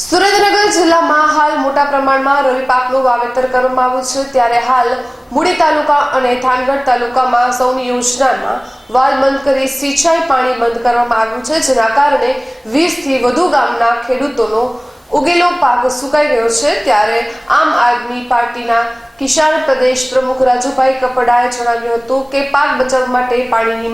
સુરેન્દ્રનગર જિલ્લામાં હાલ મોટા પ્રમાણમાં રવિ પાકનું વાવેતર કરવામાં આવ્યું છે. ત્યારે હાલ મૂડી તાલુકા અને થાનગઢ તાલુકામાં સૌની યોજનામાં વાલ બંધ કરી સિંચાઈ પાણી બંધ કરવામાં આવ્યું છે, જેના કારણે વીસથી વધુ ગામના ખેડૂતોનો ઉગેલો પાક સુકાઈ ગયો છે ત્યારે આમ આદમી પાર્ટીના કિસાન પ્રદેશ પ્રમુખ રાજુભાઈ કપડાએ જણાવ્યું હતું કે પાક બચાવ માટે પાણીની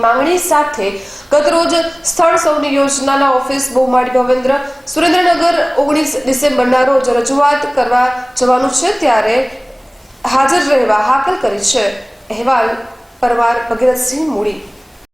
માંગણી સાથે ગતરોજ સ્થળ સૌની યોજનાના ઓફિસ બહુમાળી ભવેન્દ્ર સુરેન્દ્રનગર ઓગણીસ ડિસેમ્બરના રોજ રજૂઆત કરવા જવાનું છે ત્યારે હાજર રહેવા હાકલ કરી છે. અહેવાલ પરવાર ભગીરથસિંહ મૂડી.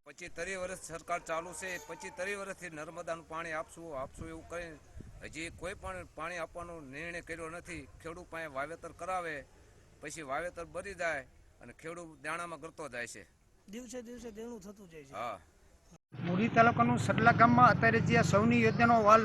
પચીસ ત્રીસ વર્ષ સરકાર ચાલુ છે પચીસ ત્રીસ વર્ષથી નર્મદાનું પાણી આપશું આપશું એવું કહી હજી કોઈ પણ પાણી આપવાનો નિર્ણય કર્યો નથી ખેડૂત પાસે વાવેતર કરાવે પછી વાવેતર બરી જાય અને ખેડૂત દાણામાં કરતો જાય છે. દિવસે દિવસે દેણું થતું જાય છે. હા. મુરી તાલુકાનું સડલા ગામમાં અત્યારે જે સૌની યોજનાનો વાલ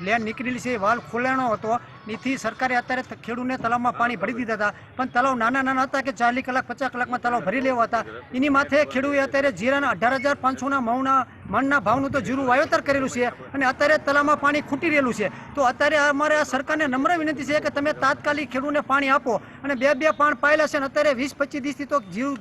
લેન નીકળેલી છે એ વાલ ખોલેણો હતો. નીથી સરકારે અત્યારે ખેડૂતને તલાવમાં પાણી ભરી દીધા હતા. પણ તળાવ નાના નાના હતા કે ચાલીસ કલાક પચાસ કલાકમાં તળાવ ભરી લેવા હતા એની માથે ખેડૂએ અત્યારે જીરાના અઢાર હજાર પાંચસોના મણના મણના ભાવનું તો જીરું વાવેતર કરેલું છે અને અત્યારે તલામાં પાણી ખૂટી રહેલું છે. તો અત્યારે અમારે આ સરકારને નમ્ર વિનંતી છે કે તમે તાત્કાલિક ખેડૂતને પાણી આપો અને બે બે પાણ પાયેલા છે અને અત્યારે વીસ પચીસ દિવસથી તો જીરું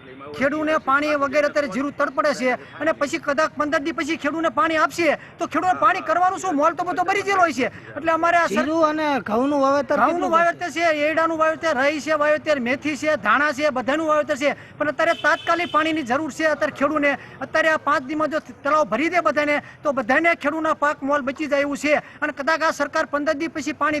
ખેડૂને પાણી વગેરે અત્યારે જીરું તડપડે છે અને પછી કદાચ પંદર દિવસ પછી ખેડૂને પાણી આપશે તો ખેડૂને પાણી કરવાનું શું? મોલ તો બધો ભરી ગયેલો હોય છે. એટલે અમારે આ જીરું અને ઘઉંનું વાવેતર ઘઉંનું વાવેતર છે એડાનું વાવેતર રહી છે વાવેતર મેથી છે ધાણા છે બધાનું વાવેતર છે. પણ અત્યારે તાત્કાલિક પાણીની જરૂર છે અત્યારે ખેડૂને. અત્યારે આ પાંચ દિવસમાં જો તળાવ ભરી દે બધાને, તો બધાને ખેડૂતના પાક મોલ બચી જાય એવું છે. અને કદાચ આ સરકાર પંદર દિવસ પછી પાણી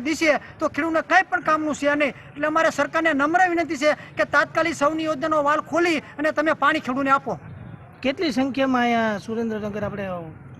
દેશે, તો ખેડૂતને કંઈ પણ કામનું છે નહીં. એટલે અમારે સરકારને નમ્ર વિનંતી છે કે તાત્કાલિક સૌની યોજનાનો વાલ ખોલી અને તમે પાણી ખેડૂને આપો. કેટલી સંખ્યામાં અહીંયા સુરેન્દ્રનગર આપણે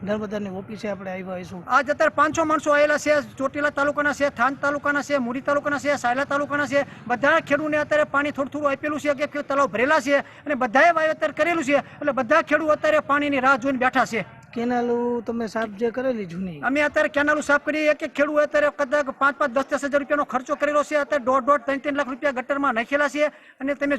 નર્મદાની ઓફિસે આપણે આવ્યા હોઈશું. આજ અત્યારે પાંચસો માણસો આવેલા છે. ચોટીલા તાલુકાના છે થાન તાલુકાના છે મુરી તાલુકાના છે સાયલા તાલુકાના છે. બધા ખેડૂતને અત્યારે પાણી થોડું થોડું આપેલું છે કે તલાવ ભરેલા છે અને બધાએ વાવેતર કરેલું છે. એટલે બધા ખેડૂત અત્યારે પાણીની રાહ જોઈને બેઠા છે. કેનાલું તમે સાફ જે કરેલી જૂની? અમે અત્યારે કેનાલો સાફ કરી એક એક ખેડૂત અત્યારે કદાચ પાંચ પાંચ દસ દસ હજાર રૂપિયાનો ખર્ચો કરેલો છે. અત્યારે દોઢ દોઢ ત્રણ ત્રણ લાખ રૂપિયા ગટરમાં નાખેલા છે. અને તમે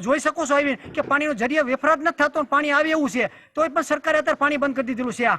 જોઈ શકો છો આવીને કે પાણીનો જરીએ વેફરાટ નથી થતો પાણી આવે એવું છે. તોય પણ સરકારે અત્યારે પાણી બંધ કરી દીધેલું છે આ.